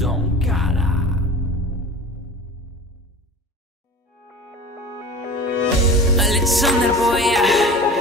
Don Cara. Alexander Boya,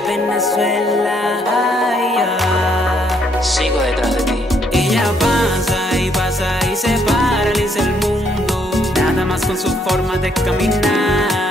Venezuela. ay, ay. Sigo detrás de ti. Ella pasa y pasa y se paraliza el mundo. Nada más con su forma de caminar.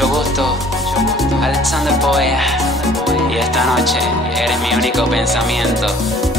Mucho gusto, Alexander Poea. Y esta noche eres mi único pensamiento.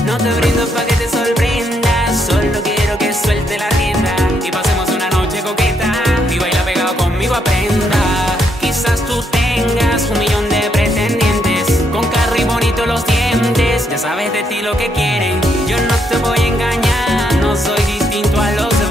No te brindo pa' que te sorprendas, solo quiero que suelte la rienda y pasemos una noche coqueta y baila pegado conmigo aprenda. Quizás tú tengas un millón de pretendientes, con carro y bonito los dientes, ya sabes de ti lo que quieren. Yo no te voy a engañar, no soy distinto a los demás.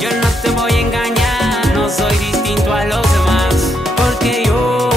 Yo no te voy a engañar, no soy distinto a los demás, porque yo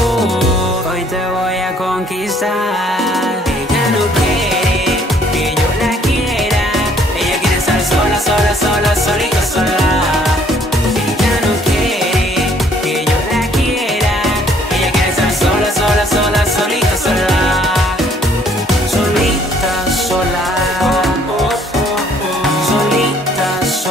hoy te voy a conquistar.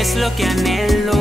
Es lo que anhelo.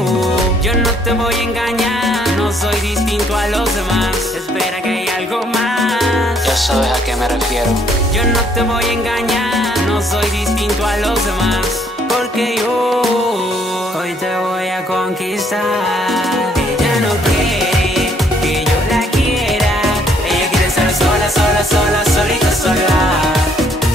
Yo no te voy a engañar. No soy distinto a los demás. Espera que hay algo más. Ya sabes a qué me refiero. Yo no te voy a engañar, no soy distinto a los demás, porque yo hoy te voy a conquistar.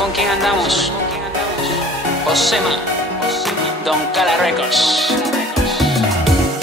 Con quién andamos. Osema, Don Cala Records.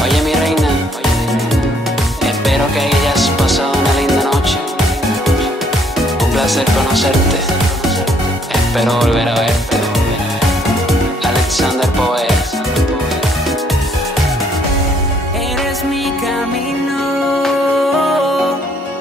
Oye, mi reina. Espero que hayas pasado una linda noche. Un placer conocerte. Espero volver a verte. Alexander Poe. Eres mi camino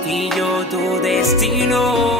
y yo tu destino.